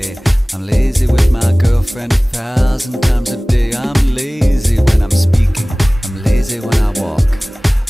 day. I'm lazy with my girlfriend a thousand times a day. I'm lazy when I'm speaking. I'm lazy when I walk.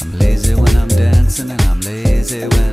I'm lazy when I'm dancing, and I'm lazy when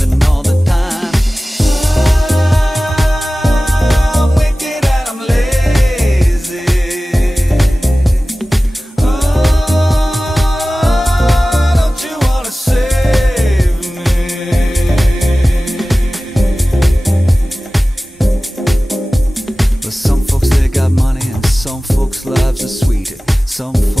some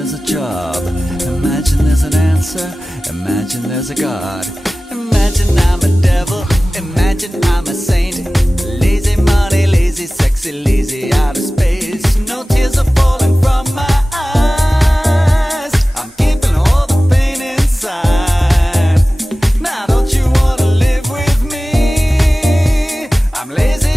there's a job. Imagine there's an answer. Imagine there's a God. Imagine I'm a devil. Imagine I'm a saint. Lazy money, lazy, sexy, lazy out of space.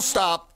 stop.